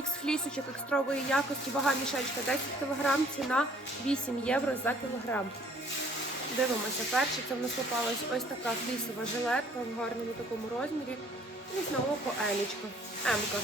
Мікс флісочок екстрової якості, вага мішечка 10 кг, ціна 8 євро за кілограм. Дивимося, перше це в нас попалась ось така флісова жилетка в гарному такому розмірі. Десь на око Елічка. Емка.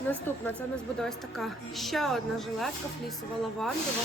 Наступна це у нас буде ось така ще одна жилетка флісова лавандова.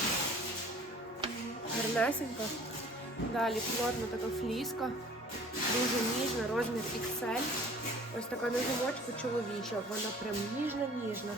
Гарнесенька. Далі плотна така фліска. Дуже ніжна, розмір XL. Ось така на замочку чоловіча. Вона прям ніжна-ніжна.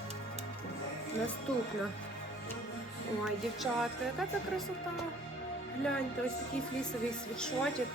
Наступна. Ой, дівчатка, яка це красота. Гляньте, ось такий флісовий світшотик.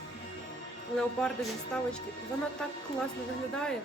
Леопардові вставочки. Воно так класно виглядає.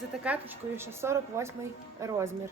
За етикеточкою ще 48 розмір.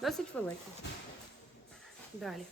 Досить великий. Далі.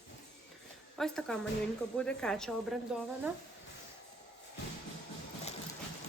Ось така манюнька буде кеча обрендована.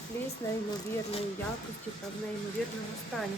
Фліс неймовірної якості та в неймовірному стані.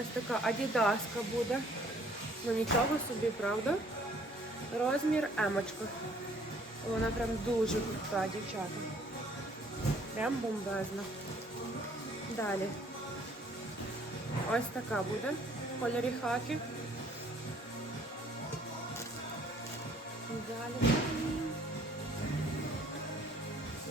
Ось така адідаска буде. Ну нічого собі, правда? Розмір емочка. Вона прям дуже крута, дівчата. Прям бомбезна. Далі. Ось така буде кольорі хаки. Далі.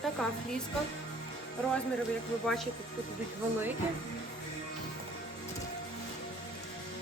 Така фліска. Розміри, як ви бачите, тут будуть великі.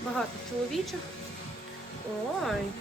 Багато чоловічих. Ой,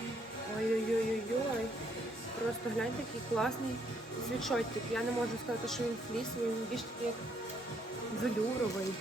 ой-ой-ой-ой. Просто гляньте, який класний світшотик. Я не можу сказати, що він флісовий, він більш такий як велюровий.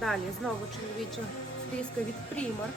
Далі знову чоловіча фліска від Primark.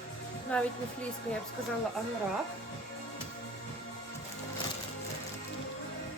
Навіть не фліска, я б сказала, анурак.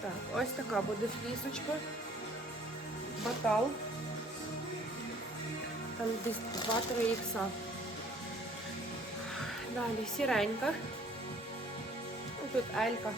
Так, ось така буде флісочка. Батал. Там десь 2-3 ікса. Далі сіренька. Тут Елька.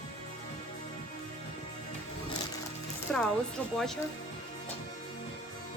Страус робоча.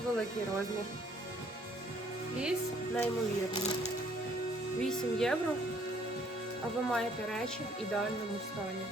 Великий розмір. Ліс неймовірний. 8 євро. А ви маєте речі в ідеальному стані.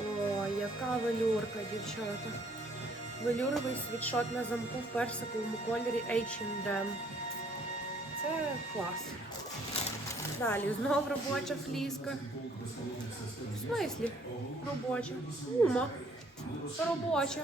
О, яка велюрка, дівчата. Велюровий світшот на замку в персиковому кольорі H&M. Це клас. Далі знов робоча фліска. В смислі? Робоча. Пума. Робоча.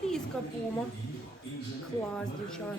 Фліска пума. Клас, дівчата.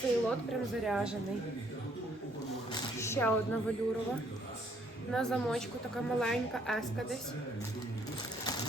Цей лот прям заряжений. Ще одна велюрова. На замочку така маленька еска десь.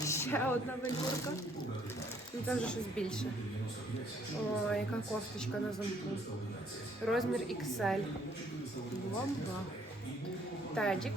Ще одна велюрка. Ну, Це вже щось більше. О, яка кофточка на замку. Розмір XL. Бомба. Тедік.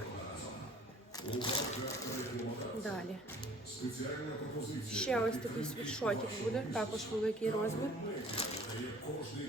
Далі. Ще ось такий світшотик буде, також великий розмір.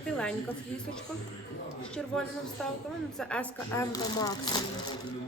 Біленька флісочка з червоними вставками. Ну, це SKM та максимум.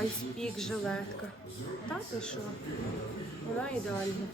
Айспік жилетка. Та ти що? Вона ідеальна.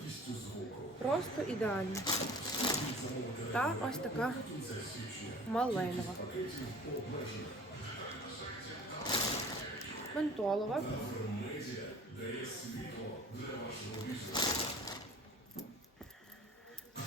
Просто ідеальна. Та ось така малинова. Ментолова.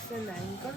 Синенька.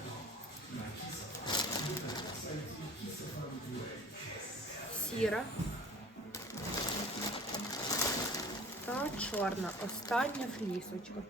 Сіра. Та чорна. Остання флісочка.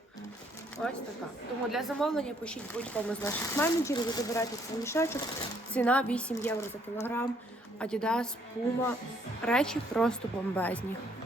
Ось така. Тому для замовлення пишіть будь-кому з наших менеджерів, ви забираєте цей мішечок. Ціна 8 євро за кілограм. Adidas, Puma. Речі просто бомбезні.